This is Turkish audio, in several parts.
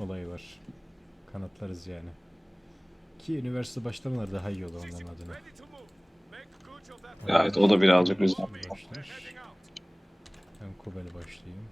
olayı var. Kanatlarız yani. Ki üniversite başlamaları daha iyi olur onların adına. Evet o da birazcık güzel. Ben Kubel'e başlayayım.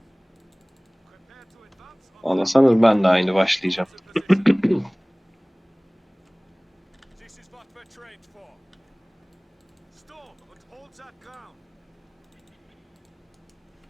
Anlasanız ben de aynı başlayacağım.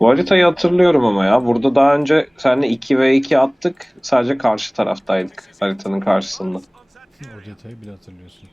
Bu haritayı hatırlıyorum ama ya. Burada daha önce seninle 2 ve 2 attık. Sadece karşı taraftaydık. Haritanın karşısında. O detayı bile hatırlıyorsun.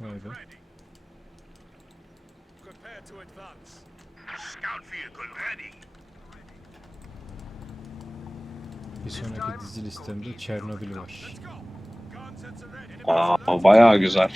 Vay be. Bir sonraki dizi listemde Çernobil var. Aa bayağı güzel.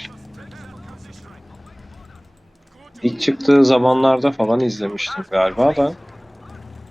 İlk çıktığı zamanlarda falan izlemiştim galiba da.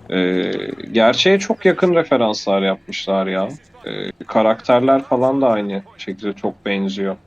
Ee, gerçeğe çok yakın referanslar yapmışlar ya. Ee, karakterler falan da aynı şekilde çok benziyor.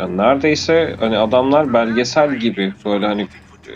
Yani neredeyse hani adamlar belgesel gibi böyle hani e,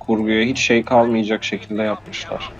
kurguya hiç şey kalmayacak şekilde yapmışlar.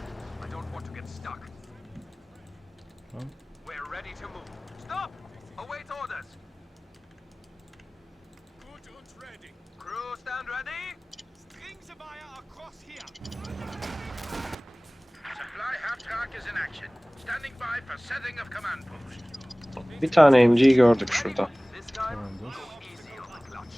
Bir tane MG gördük şurada. This time, Tamamdır. go easy on the clutch.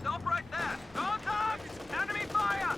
Stop right there. Contact! Enemy fire!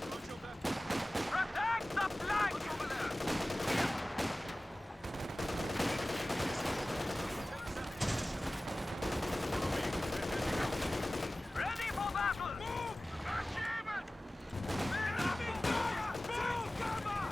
Protect the flank! Over there. Ready for battle! Move! Verschieben! Enemy fire! Move! Cover!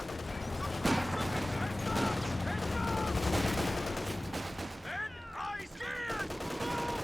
Men, eyes cleared. Move.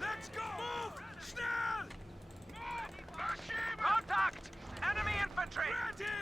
Let's go. Move. Schnell. Verschieben! Contact! Enemy infantry! Ready.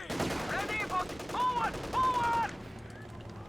Ready for... Forward! Forward!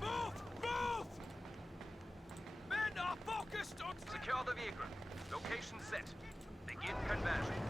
Move. Move. Men are focused on Secure the vehicle. Location set. Begin conversion.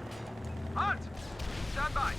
Halt! Stand by.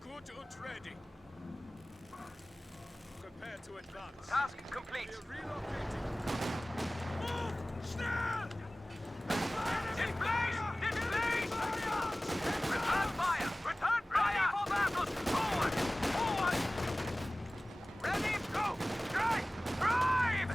Good and ready. Prepare to advance. Task complete. Move. Schnell. In place! In place! Return fire! Return fire! for battle! Forward! Forward! Ready? Go! Drive! Drive!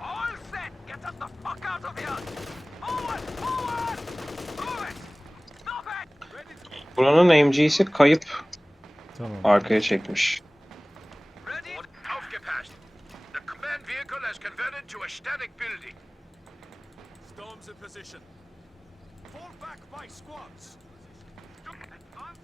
All set! Get us the fuck out of here! Forward! Forward! Move it! Stop it! Buranın MG'si kayıp Tamam. arkaya çekmiş. Ready? Aufgepasst! The command vehicle has converted to a static building. Storms in position. Fall back by squads.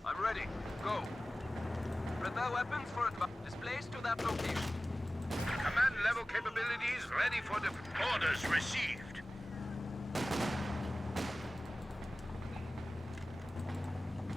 I'm ready. Go. Prepare weapons for advance. Displace to that location. Command level capabilities ready for the orders received.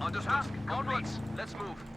Under task. Onwards. Let's move.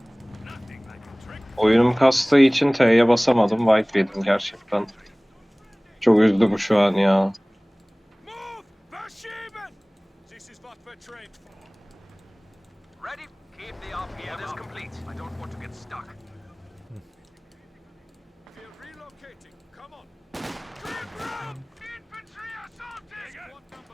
Oyunum kastığı için T'ye basamadım. Wipe yedim gerçekten. Çok üzdü bu şu an ya.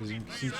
Bizimkisi hiç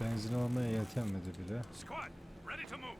benzin almaya yeltenmedi bile. Squad, ready to move.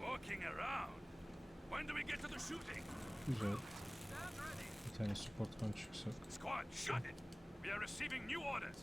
Walking around. When do we get to the shooting? Güzel. Bir tane sportman çıksak. Squad, shut it. We are receiving new orders.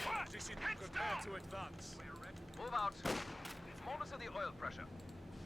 Squad, this is prepare to advance. Move out. Monitor the oil pressure.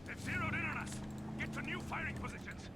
They've zeroed in on us. Get to new firing positions.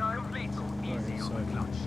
Complete. Easy on the clutch.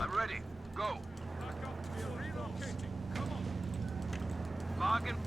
I'm ready. Go.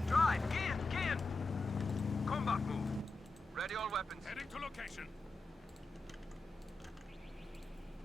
Drive. Combat move. Ready all weapons. Heading to location.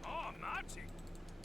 Oh, Nazi.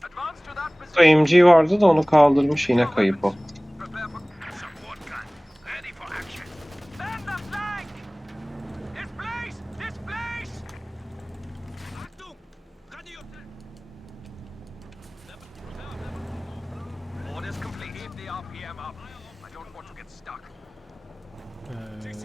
Advance to that Burada position. MG vardı da onu kaldırmış yine kayıp o.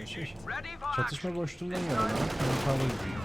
Ee, şey, çatışma boşluğundan galiba. Kanıtlarla gidiyor.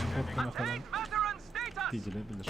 Spotlara falan gidilebilir.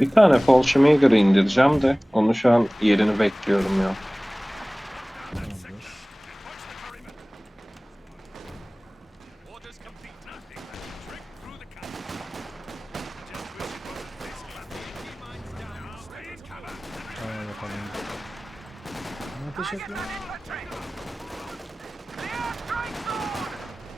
Bir tane Paul Schmeager'ı indireceğim de onu şu an yerini bekliyorum ya.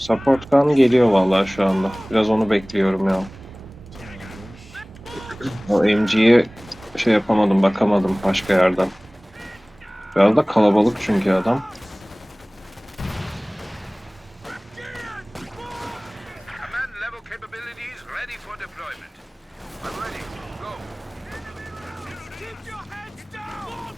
Support gun geliyor vallahi şu anda. Biraz onu bekliyorum ya. O MG'ye şey yapamadım, bakamadım başka yerden. Biraz da kalabalık çünkü adam.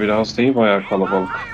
Biraz değil bayağı kalabalık.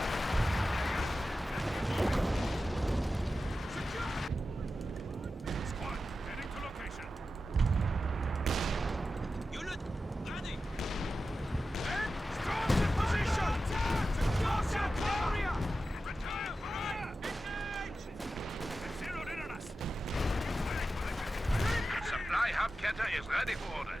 is ready for.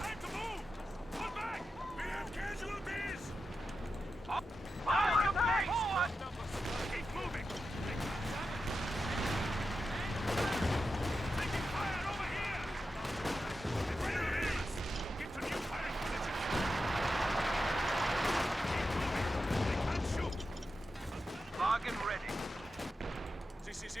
sizi.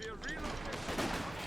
Bir relocation.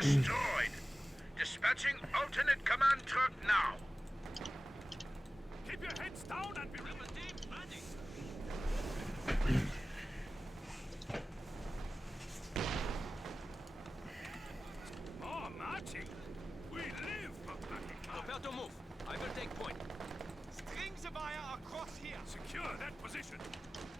destroyed. Dispatching alternate command truck now.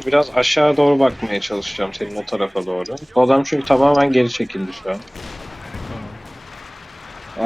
vardı. Biraz aşağı doğru bakmaya çalışacağım senin o tarafa doğru. Adam çünkü tamamen geri çekildi şu an.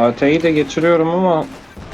AT'yi de getiriyorum ama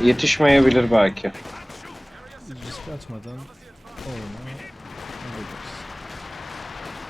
yetişmeyebilir belki. Risk atmadan.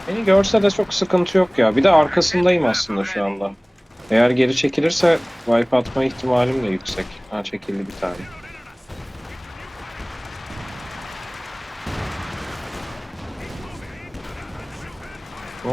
Beni görse de çok sıkıntı yok ya. Bir de arkasındayım aslında şu anda. Eğer geri çekilirse wipe atma ihtimalim de yüksek. Ha çekildi bir tane.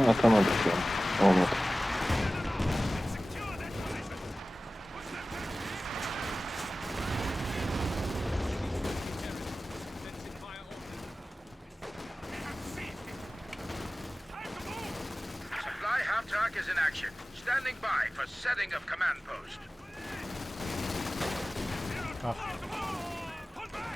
頭ですよ、大本。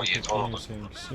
17 oldu. Sevgisi.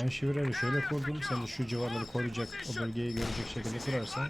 Ben şivirleri şöyle kurdum. Sen de şu civarları koruyacak, o bölgeyi görecek şekilde kurarsan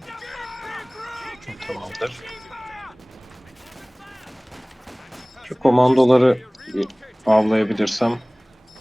Tamamdır. Şu komandoları bir avlayabilirsem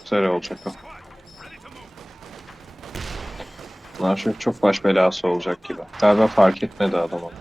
Sere olacak o. Bunlar çünkü çok baş belası olacak gibi. Galiba fark etmedi adam onu.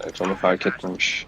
Evet onu fark etmemiş.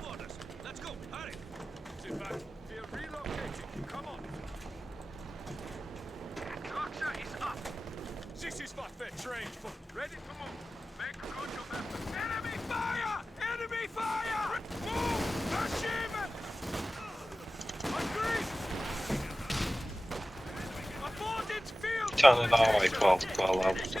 Tane daha wipe aldık vallahi burada.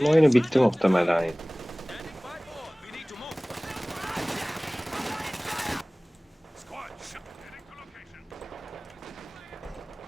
Bu oyunu bitti muhtemelen. Standing by all. We need to move. Squad, shut. Heading to location.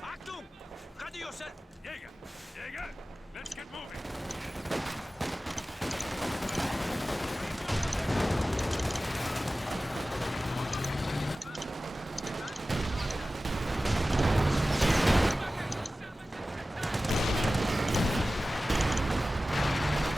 Achtung! Ready yourself! Jäger! Jäger! Let's get moving!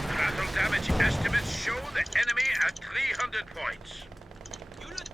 Battle damage estimates show the enemy at 300 points. Unit,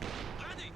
ready!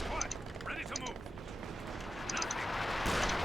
Squad, ready to move. Nothing.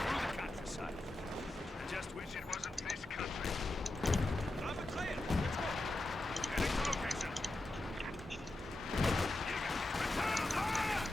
Through the countryside. I just wish it wasn't this country. Have a trail. Let's go. Heading to location. Return fire!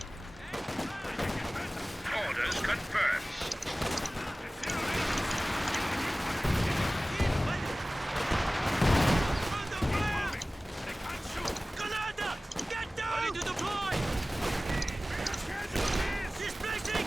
Orders confirmed. They can't shoot. Grenada! Get down! Ready to deploy! Displacing!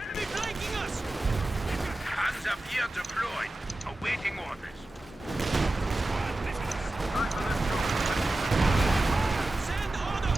Enemy flanking us! Panzer IV deployed. Awaiting orders. Send order!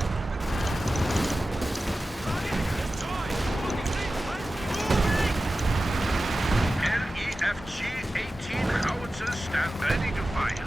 Destroy! Moving! LEFG 18 howitzers stand ready to fire.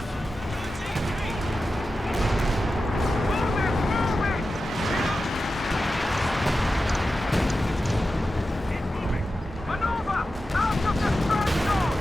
Maneuver! Out of the strike zone!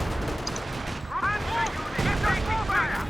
Panzer unit, taking fire!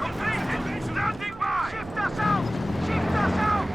Completed! Standing by! Shift us out! Shift us out!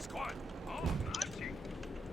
Squad, all mighty!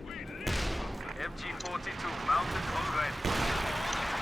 We live! MG-42 mounted already.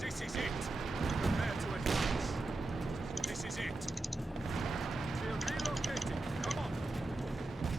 This is it. Prepare to advance. This is it. We're relocating. Come on.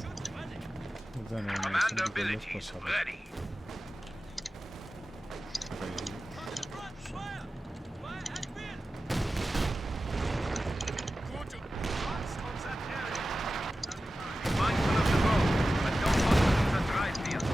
Shoot ready. Buradan oynayalım. Commander Bir de yok abilities basalım. ready. Şurayı Good. Advance on that area. Mindful of the road, but don't follow the drive field.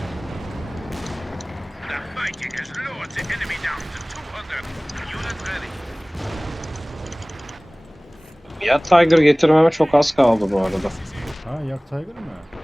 The fighting has lowered the enemy down to 200. Unit ready. Ya Tiger getirmeme çok az kaldı bu arada. Ha Yak Tiger mı?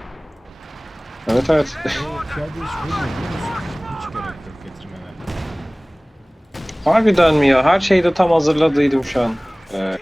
Evet evet. O piyade hiç vurmuyor biliyor musun? Hiç gerek yok getirmene. Harbiden mi ya? Her şeyi de tam hazırladıydım şu an. Ee,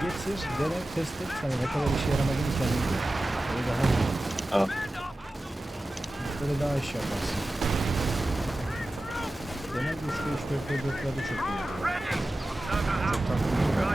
Getir, dene, test et. Hani ne kadar işe yaramadığını kendin gör. Öyle daha iyi. Ha. Böyle daha iş yaparsın. Genelde 3'te 3 4'te 4'lerde çok iyi oluyor. Çok tatlı oluyor.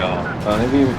ya ben ne bileyim.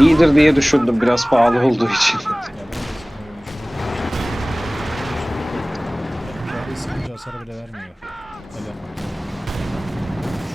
İyidir diye düşündüm biraz pahalı olduğu için. Ya ben de sıkmıyorum. Piyadeyi sıkınca hasar bile vermiyor. Hele.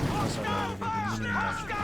Şu hasarlar veriyor. Minimumdan çok.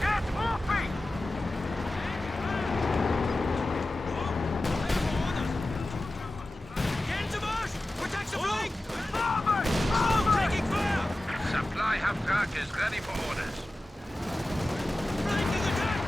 Get moving! Get to march! Protect the flank! Forward! Forward! Taking fire! Supply half track is ready for orders. Flanking attack!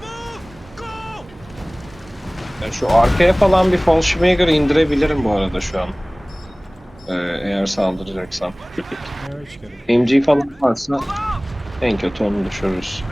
Move! Go! Yani şu arkaya falan bir Fallschmager indirebilirim bu arada şu an. Ee, eğer saldıracaksam. MG falan varsa en kötü onu düşürürüz.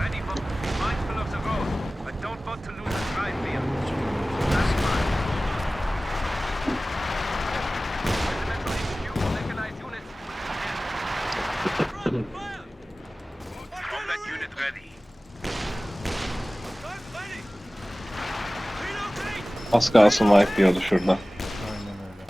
Az kalsın wipe diyordu şurada. Aynen öyle.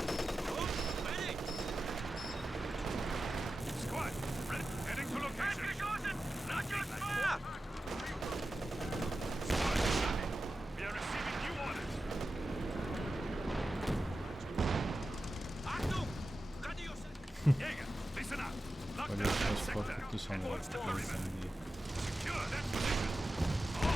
Öyle biraz korkuttu sanırım. Öyle sanırım.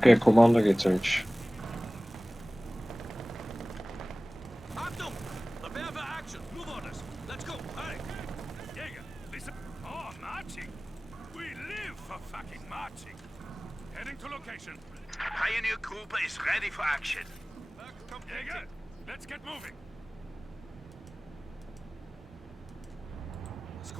Arkaya komando getirmiş.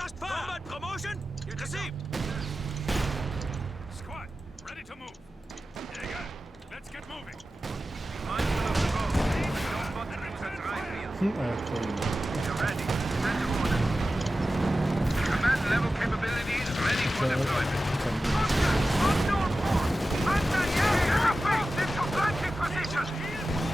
just fired! Combat promotion? Get Received! Squad, ready to move. There. Let's get moving. Mindful the goal. Don't spot the rings at right field. You're ready. Set the order. Command level capabilities ready for deployment.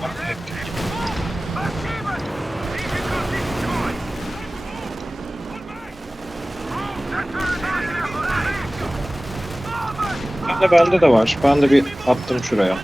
One. bende bende de var. Ben de bir attım şuraya.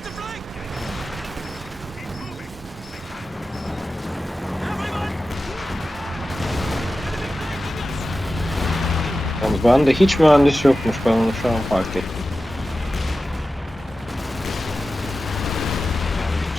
Yalnız bende hiç mühendis yokmuş. Ben onu şu an fark ettim.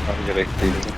Tam gerekliydi.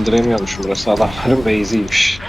indiremiyormuş burası adamların base'iymiş.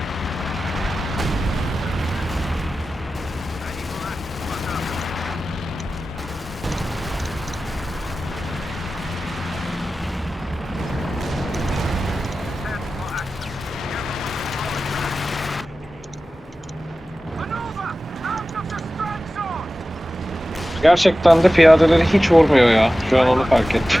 Gerçekten de piyadeleri hiç vurmuyor ya. Şu an onu fark ettim.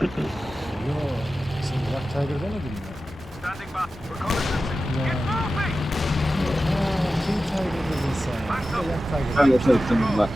Yo, sen Black Tiger demedin mi? Standing by. Reconnaissance. Ya. Moving. Aa, King Tiger dedin sen. Black Tiger. Ben de taktım bunlar.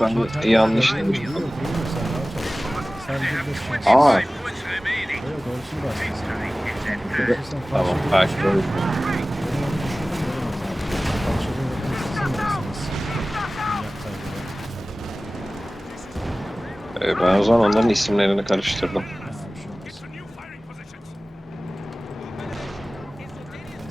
Ben de yanlış demiştim. Duyuyor, duyuyor sen rahat ol. Sen bir de şans. Aa. Evet doğrusunu sen. Tamam belki bir Ee, ben o zaman onların isimlerini karıştırdım. Ha, bir şey olmaz. To new firing positions.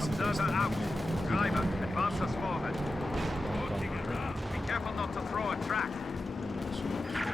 Observer out. Driver, advance us forward. Be careful not to throw a track.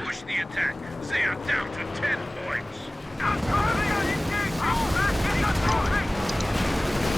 Push the attack. They are down to 10 points. Artillery on engage! Back in the trophy!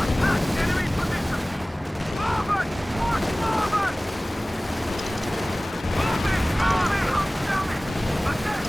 Attack enemy position! Forward! March forward! Moving! Moving! Down it! Attack!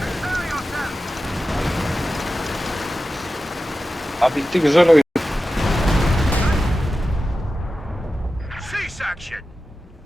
Prepare yourself! Ha bitti güzel oyun.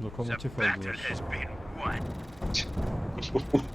Lokomotif won.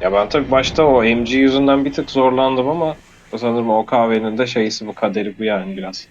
Ya ben tabii başta o MG yüzünden bir tık zorlandım ama sanırım o kahvenin de şeysi bu kaderi bu yani biraz.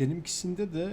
Benimkisinde de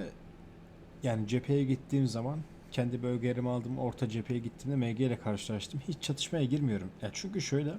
yani cepheye gittiğim zaman kendi bölgelerimi aldım orta cepheye gittiğimde MG ile karşılaştım. Hiç çatışmaya girmiyorum. Ya çünkü şöyle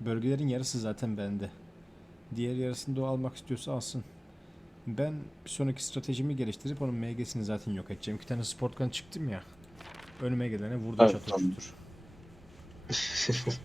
bölgelerin yarısı zaten bende. Diğer yarısını da almak istiyorsa alsın. Ben bir sonraki stratejimi geliştirip onun MG'sini zaten yok edeceğim. İki tane sportkan çıktım ya. Önüme gelene vurdum Evet, çutur.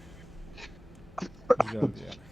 Güzeldi yani.